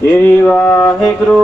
ਸ੍ਰੀ ਵਾਹਿਗੁਰੂ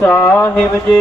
ਸਾਹਿਬ ਜੀ।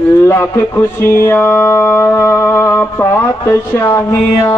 ਲੱਖ ਖੁਸ਼ੀਆਂ ਪਾਤਸ਼ਾਹੀਆਂ।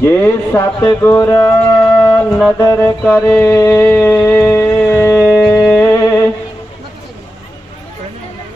ਜੇ ਸਤਿਗੁਰ ਨਦਰ ਕਰੇ।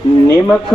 ਨਿਮਖ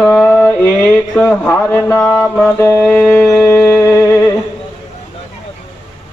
ਏਕ ਹਰ ਨਾਮ ਦੇ।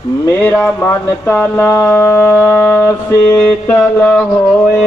ਮੇਰਾ ਮਨ ਤਨ ਸੀਤਲ ਹੋਏ।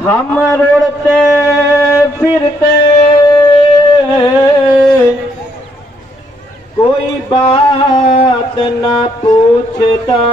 ਹਮ ਰੁੜਤੇ ਫਿਰਤੇ। ਬਾਤ ਨਾ ਪੁੱਛਦਾ।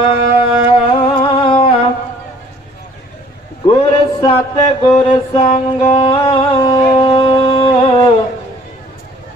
ਗੁਰ ਸਤ ਗੁਰ ਸੰਗ,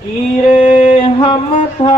ਕੀਰੇ ਹਮ ਥਾਪੇ।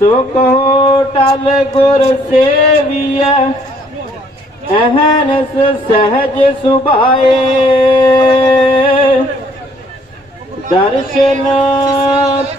ਸੋ ਕਹੋ ਟਲ ਗੁਰ ਸੇਵੀਐ, ਅਹਨਸ ਸਹਜ ਸੁਭਾਏ। ਦਰਸ਼ਨ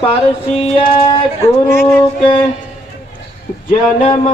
ਪਰਸੀਐ ਗੁਰੂ ਕੇ। ਜਨਮ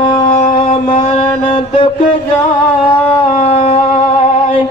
ਮਰਨ ਦੁਖ ਜਾਏ।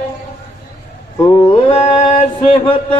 ਹੋਵੇ ਸਿਫਤ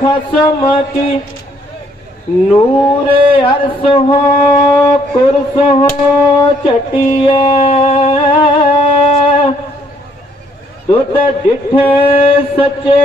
ਖਸਮ ਕੀ ਨੂਰ ਅਰਸ ਹੋ, ਕੁਰਸ ਹੋ ਚਟਿਐ ਤੁਧ ਡਿਠੇ ਸੱਚੇ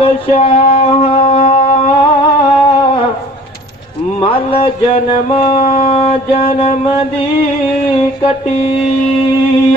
ਪਾਤਸ਼ਾਹ ਮਲ ਜਨਮ ਜਨਮ ਦੀ ਕਟੀ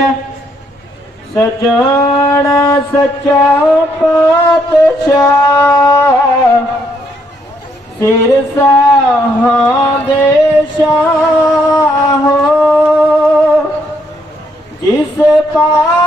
ਸਜਾਣਾ ਸੱਚਾ ਪਾਤਸ਼ਾਹ ਸਿਰ ਸਾਹਾਂ ਦੇ ਸ਼ਾਹੋ ਜਿਸ ਪਾਸ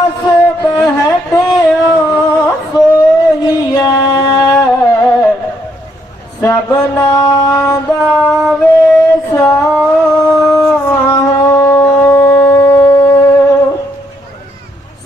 ਸਭਨਾ ਦਾ ਵੇਸਾਹੋ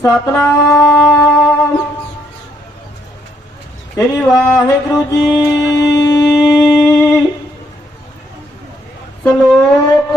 ਸਤਨਾਮ। ਸ੍ਰੀ ਵਾਹਿਗੁਰੂ ਜੀ। ਸ਼ਲੋਕ।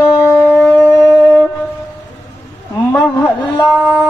ਮਹੱਲਾ।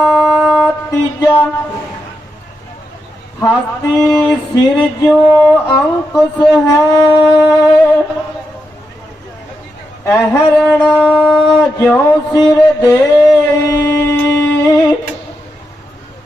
ਹਸਤੀ ਸਿਰ ਜਿਉ ਅੰਕੁਸ਼ ਹੈ। ਅਹਰਣ ਜਿਉ ਸਿਰ ਦੇ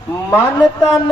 ਮਨ ਤਨ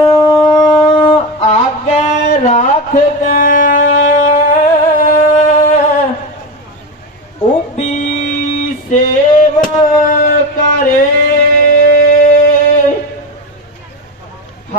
ਆਗੇ ਰੱਖ ਕੇ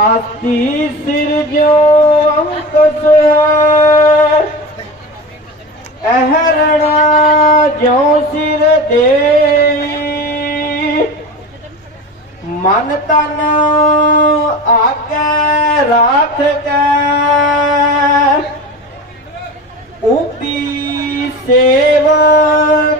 ਹਾਤੀ ਸਿਰ ਜੋ ਅੰਕਸ ਹੈ। ਅਹਰਣਾ ਜੋ ਸਿਰ ਦੇ ਮਨ ਤਨ ਆਗੇ ਰੱਖ ਕੇ। ਉਪੀ ਸੇਵ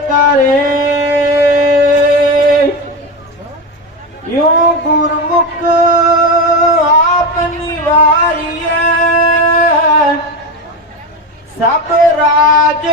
ਕਰੇ। ਯੋ ਗੁਰਮੁਖ ਆਪ ਸਭ ਰਾਜ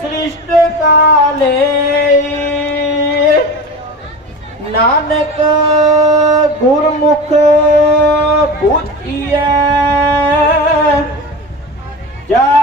ਸ੍ਰਿਸ਼ਟ ਕਾਲੇ। ਨਾਨਕ ਗੁਰਮੁਖ ਬੁੱਧੀਐ। ਜਾ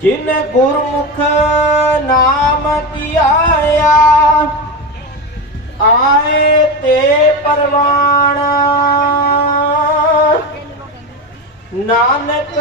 ਜਿਨ ਗੁਰਮੁਖ ਨਾਮ ਧਿਆਇਆ, ਆਏ ਤੇ ਪਰਵਾਣ। ਨਾਨਕ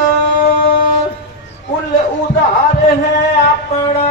ਕੁਲ ਉਧਾਰ ਹੈ ਆਪਣਾ,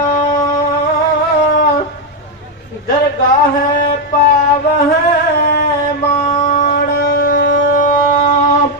ਦਰਗਾਹ ਹੈ ਪਾਵ ਹੈ ਮਾਣ।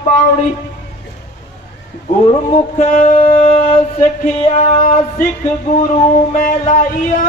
ਪਾਉੜੀ ਗੁਰਮੁਖ ਸਿੱਖਿਆ, ਸਿੱਖ ਗੁਰੂ ਮੈਂ ਲਾਈਆ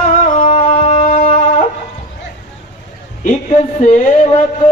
ਇੱਕ ਸੇਵਕ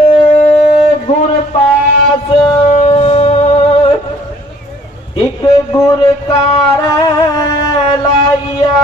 ਗੁਰ ਪਾਸ, ਇੱਕ ਗੁਰ ਕਾਰ ਲਾਈਆ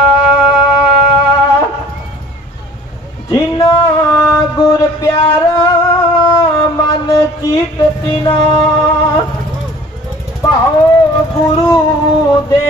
ਜਿਨਾ ਗੁਰ ਪਿਆਰਾ, ਮਨ ਚਿਤ ਤਿਨਾ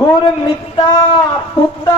ਗੁਰ ਮਿੱਤਾ ਪੁੱਤਾ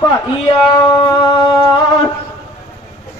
ਭਾਈਆ।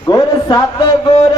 ਗੁਰ ਸਤ ਗੁਰ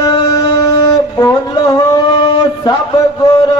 ਬੋਲੋ ਸਭ ਗੁਰ।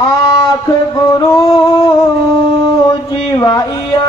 ਆਖ ਗੁਰੂ ਜੀਵਾਈਆ।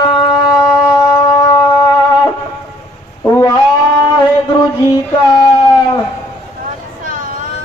ਵਾਹਿਗੁਰੂ ਜੀ ਕਾ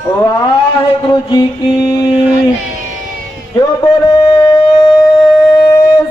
ਵਾਹਿਗੁਰੂ ਜੀ ਕੀ ਜੋ ਬੋਲੇ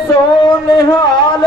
ਸੋ ਨਿਹਾਲ